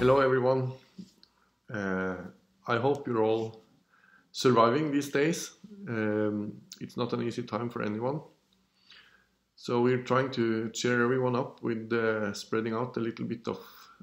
Hello everyone. Uh, I hope you're all surviving these days. Um, it's not an easy time for anyone. So we're trying to cheer everyone up with uh, spreading out a little bit of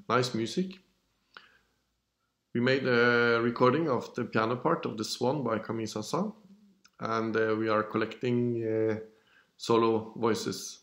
nice music. We made a recording of the piano part of The Swan by Camille Saint-Saëns and uh, we are collecting uh, solo voices.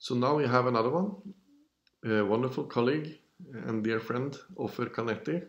So now we have another one, a wonderful colleague and dear friend Ofer Canetti,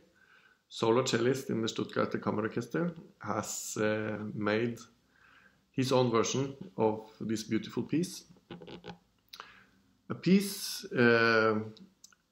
solo cellist in the Stuttgart Kammerorchester, has uh, made his own version of this beautiful piece. A piece uh,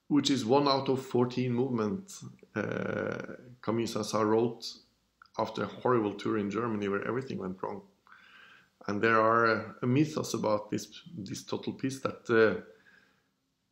which is one out of 14 movements uh, Camille Saint-Saëns wrote after a horrible tour in Germany where everything went wrong. And there are uh, a mythos about this this total piece that uh,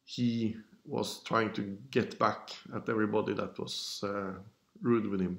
he was trying to get back at everybody that was uh, rude with him.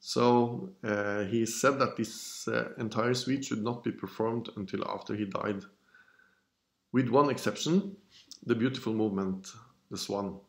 So uh, he said that this uh, entire suite should not be performed until after he died, with one exception, the beautiful movement, the swan.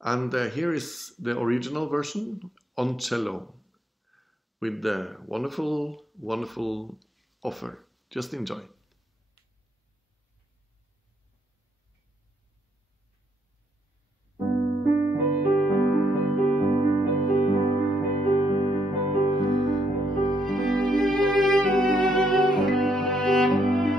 And uh, here is the original version on cello with the wonderful, wonderful Ofer. Just enjoy.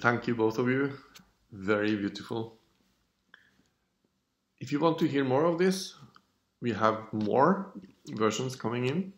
Thank you, both of you. Very beautiful. If you want to hear more of this, we have more versions coming in.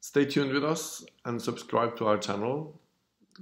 Stay tuned with us and subscribe to our channel.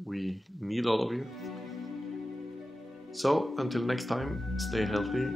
We need all of you. So, until next time, stay healthy.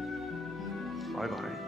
Bye bye.